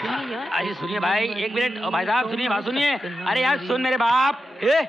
अरे सुनिए भाई एक मिनट। भाई साहब सुनिए बात सुनिए अरे यार सुन मेरे बाप। ए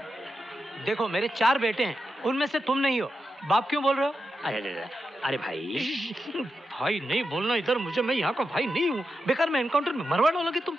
देखो मेरे चार बेटे हैं उनमें से तुम नहीं हो। बाप क्यों बोल रहे हो? अरे अरे अरे, भाई। भाई नहीं बोलना इधर मुझे मैं यहाँ का भाई नहीं हूँ। बेकार में एनकाउंटर में मरवा डालोगे तुम?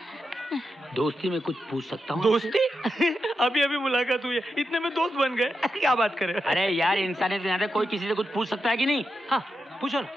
दोस्ती में कुछ पूछ सकता हूँ? दोस्ती? अभी अभी मुलाकात हुई है। इतने में दोस्त बन गए। क्या बात करे? अरे यार इंसानियत के नाते कोई किसी से कुछ पूछ सकता है कि नहीं? हाँ पूछो ना।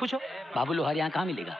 पूछो। बाबू लोहार यहाँ कहाँ मिलेगा?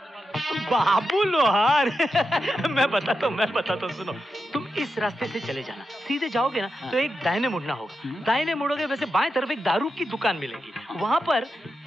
बाबू लोहार। मैं बताता हूँ मैं बताता हूँ सुनो। तुम इस रास्ते से चले जाना। सीधे जाओगे ना तो एक दाहिने मुड़ना होगा। दाहिने मुड़ोगे वैसे बाएँ तरफ़ एक दारू की दुकान मिलेगी। वहाँ पर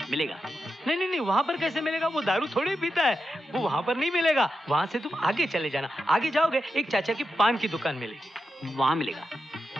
मिलेगा। नहीं नहीं नहीं वहाँ पर कैसे मिलेगा? वो दारू थोड़ी पीता है। वो वहाँ पर नहीं मिलेगा। वहाँ से तुम आगे चले जाना। आगे जाओगे एक चाचा की पान की दुकान मिलेगी। वहाँ मिलेगा।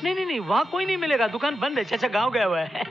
नहीं नहीं नहीं वहाँ कोई नहीं मिलेगा। दुकान बंद है। चाचा गाँव गया हुआ है।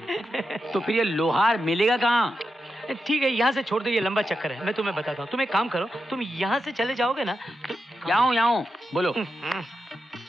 तो फिर ये लोहार मिलेगा कहाँ? ठीक है यहाँ से छोड़ दो ये लंबा चक्कर है। मैं तुम्हें बताता हूँ। तुम एक काम करो तुम यहाँ से चले जाओगे ना यहाँ हूँ यहाँ बोलो।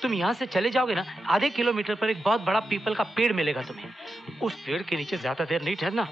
तुम यहाँ से चले जाओगे ना आधे किलोमीटर पर एक बहुत बड़ा पीपल का पेड़ मिलेगा तुम्हें। उस पेड़ के नीचे ज़्यादा देर नहीं ठहरना।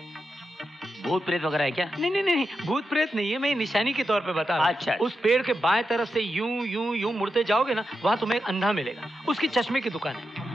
भूत प्रेत वगैरह है क्या? नहीं नहीं नहीं भूत प्रेत नहीं है मैं निशानी के तौर पे बता रहा अच्छा। उस पेड़ के बाएँ तरफ़ से यूँ यूँ यूँ मुड़ते जाओगे ना वहाँ तुम्हें एक अंधा मिलेगा। उसकी चश्मे की दुकान है।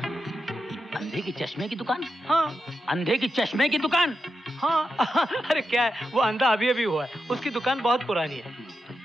अंधे की चश्मे की दुकान? हाँ। अंधे की चश्मे की दुकान? हाँ अरे क्या है? वो अंधा अभी अभी हुआ है। उसकी दुकान बहुत पुरानी है।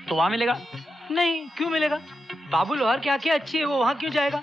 तो वहाँ मिलेगा? नहीं क्यों मिलेगा? बाबू लोहार की आँखें अच्छी है वो वहाँ क्यों जाएगा?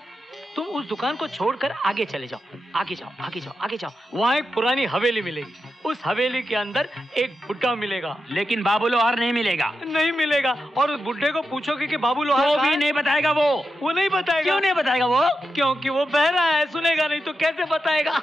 तुम उस दुकान को छोड़कर आगे चले जाओ। आगे जाओ आगे जाओ आगे जाओ। वहाँ एक पुरानी हवेली मिलेगी। उस हवेली के अंदर एक बुड्ढा मिलेगा। लेकिन बाबू लोहार नहीं मिलेगा। नहीं मिलेगा। और उस बुड्ढे को पूछोगे कि बाबू लोहार कहाँ भी नहीं बताएगा वो। वो नहीं बताएगा। क्यों नहीं बताएगा वो? क्योंकि वो बहरा है सुनेगा नहीं तो कैसे बताएगा?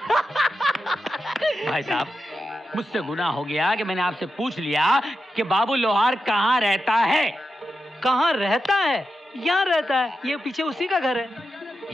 भाई साहब मुझसे गुना हो गया कि मैंने आपसे पूछ लिया कि बाबू लोहार कहाँ रहता है? कहाँ रहता है? यहाँ रहता है। ये पीछे उसी का घर है।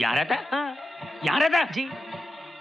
यहाँ रहता है? हाँ, यहाँ रहता है? जी।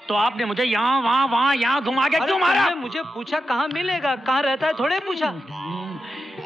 तो आपने मुझे यहाँ वहाँ वहाँ यहाँ घुमा के क्यों मारा? मुझे पूछा कहाँ मिलेगा? कहाँ रहता है? थोड़े पूछा।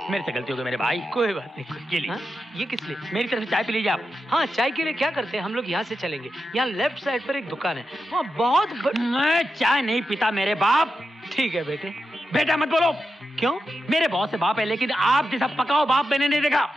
मेरे से गलती हो गई मेरे भाई। कोई बात नहीं कोई- ये ली। हाँ, ये किस लिए? मेरी तरफ़ से चाय पी लीजिए आप। हाँ चाय के लिए क्या करते हैं? हम लोग यहाँ से चलेंगे। यहाँ लेफ़्ट साइड पर एक दुकान है। वहाँ बहुत ब... मैं चाय नहीं पीता मेरे बाप। ठीक है बेटे। बेटा मत बोलो। क्यों? मेरे बहुत से बाप है लेकिन आप जैसा पकाओ बाप मैंने नहीं देखा।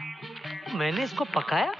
मैंने इसको पकाया?